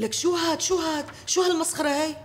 لك شو هاد؟ شو هاد؟ شو هالمسخرة هي؟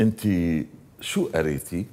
انت شو قريتي؟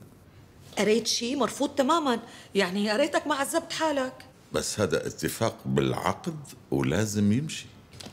قريت شي مرفوض تماما. يعني قريتك ما عذبت حالك. بس هذا اتفاق بالعقد ولازم يمشي.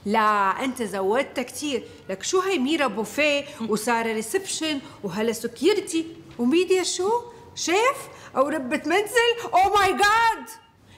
لا انت زودت كثير لك شو هي ميرا بوفيه وسارة reception وهلا security وميديا شو؟ شيف أو ربة منزل؟ oh my God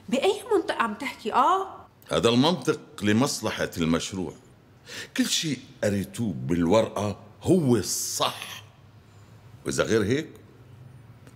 بأي منطقة عم تحكي؟ آه. هذا المنطق لمصلحة المشروع. كل شيء قريتوه بالورقة هو الصح. وإذا غير هيك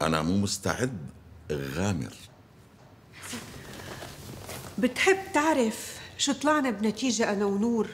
أنا مو مستعد غامر بتحب تعرف شو طلعنا بنتيجة أنا ونور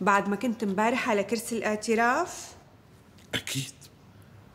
بعد ما كنت امبارح على كرسي الاعتراف؟ أكيد.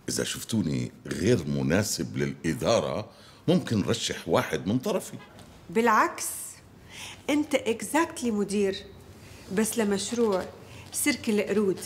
إذا شفتوني غير مناسب للإدارة ممكن رشح واحد من طرفي. بالعكس أنت exactly مدير. بس لمشروع سيرك القرود.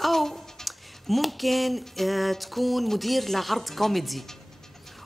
أو ممكن آه، تكون مدير لعرض كوميدي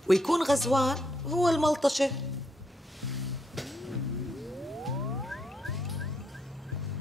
ويكون غزوان هو الملطشة.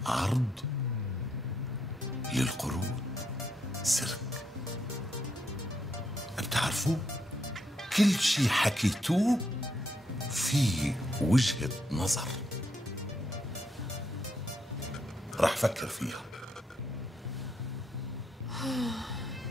عرض للقرود سيرك. بتعرفوا كل شيء حكيتوه في وجهة نظر. راح فكر فيها.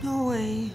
no way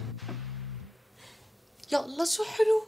يا الله شو حلو؟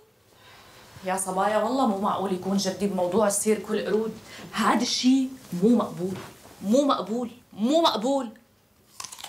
يا صبايا والله مو معقول يكون جدي بموضوع السيرك والقرود هذا الشيء مو مقبول. مو مقبول. مو مقبول.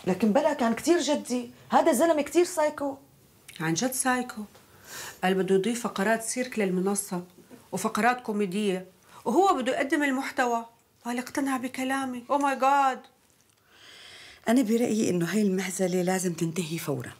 لكن بلا كان كتير جدي. هذا زلمة كتير سايكو. عن جد سايكو. قال بده يضيف فقرات سيرك للمنصة وفقرات كوميدية وهو بده يقدم المحتوى. قال اقتنع بكلامي oh my God أنا برأيي إنه هاي المهزلة لازم تنتهي فورا.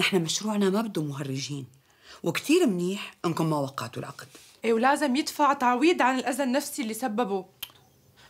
نحن مشروعنا ما بده مهرجين. وكتير منيح إنكم ما وقعتوا العقد. إيه ولازم يدفع تعويض عن الأذى النفسي اللي سببه.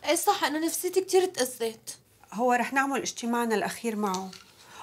إيه صح أنا نفسيتي كتير تأذت هو رح نعمل اجتماعنا الأخير معه.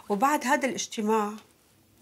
وبعد هذا الاجتماع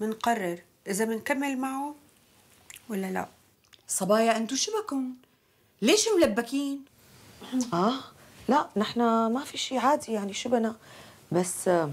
منقرر إذا بنكمل معه ولا لا. صبايا أنتو شو بكون؟ ليش ملبكين؟ آه لا نحن ما في شيء عادي يعني شو بنا بس آه،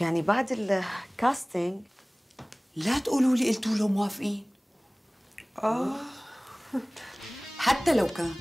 يعني بعد الكاستنج لا تقولوا لي قلتوا له موافقين. آه. حتى لو كان.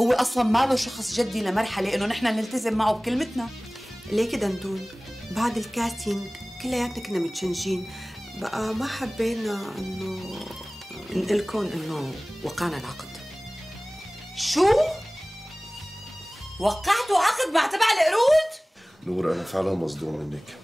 هو أصلا ما له شخص جدي لمرحلة إنه نحن نلتزم معه بكلمتنا. ليه كده ندون بعد الكاستينج كلياتنا كنا متشنجين. بقى ما حبينا إنه نقلكم إنه وقعنا العقد. شو؟ وقعتوا عقد مع تبع القرود؟ نور أنا فعلا مصدوم منك.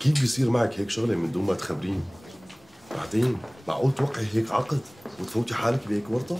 كيف بيصير معك هيك شغلة من دون ما تخبريني؟ بعدين معقول توقعي هيك عقد وتفوتي حالك بهيك ورطة؟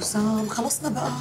حسام خلصنا بقى.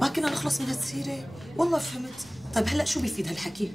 ما كنا نخلص من هالسيرة. والله فهمت. طيب هلأ شو بيفيد هالحكي؟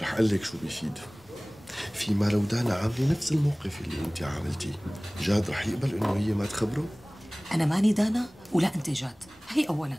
رح أقول لك شو بيفيد. فيما لو دانا عاملة نفس الموقف اللي أنت عملتيه جاد رح يقبل إنه هي ما تخبره؟ أنا ماني دانا ولا أنت جاد. هي اولا.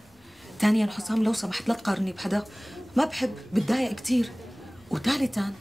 ثانيا حسام لو سمحت لا تقارني بحدا. ما بحب بتضايق كثير وثالثا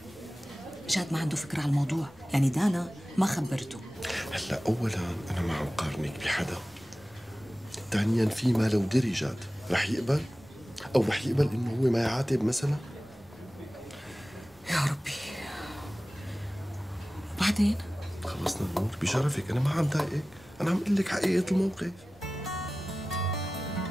جاد ما عنده فكرة على الموضوع. يعني دانا ما خبرته. هلأ اولا أنا ما عم قارنك بحدا. ثانيا فيما لو دري جاد رح يقبل؟ أو رح يقبل إنه هو ما يعاتب مثلا؟ يا ربي. وبعدين خلصنا النور بشرفك أنا ما عم ضايقك. أنا عم أقول لك حقيقة الموقف.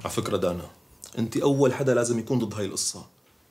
على فكرة دانا أنت أول حدا لازم يكون ضد هاي القصة.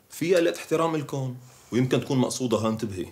فيها قلة احترام لكم ويمكن تكون مقصودها انتبهي.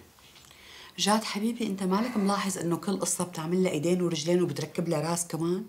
جاد حبيبي أنت مالك ملاحظ إنه كل قصة بتعمل لها إيدين ورجلين وبتركب لها راس كمان؟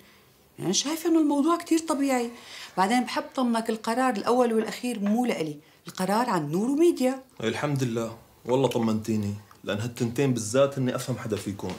يعني شايفة إنه الموضوع كتير طبيعي. بعدين بحب طمنك القرار الأول والأخير مو لإلي القرار عن نور وميديا. الحمد لله. والله طمنتيني لأن هالتنتين بالذات اني أفهم حدا فيكم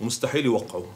ومستحيل يوقعوا.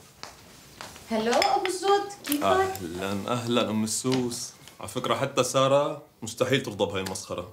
هلو أبو الزود كيفك؟ أهلا أهلا أم السوس على فكرة حتى سارة مستحيل ترضى بهاي المسخرة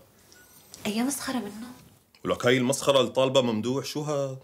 أي مسخرة منه؟ ولك هاي المسخرة اللي ممدوح شو هاد؟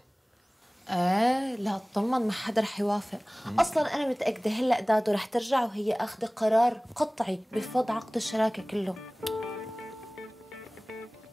إيه لا اطمن ما حدا رح يوافق أصلا أنا متأكدة هلأ دادو رح ترجع وهي اخذه قرار قطعي بفض عقد الشراكة كله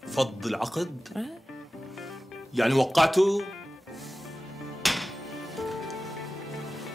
فض العقد؟ يعني وقعتوا؟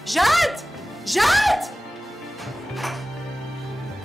جاد جاد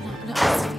أنا أنا آسفة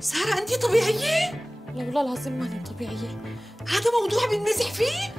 سارة أنت طبيعية؟ لا والله العظيم ماني طبيعية هذا موضوع بنمزح فيه؟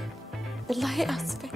والله آسفة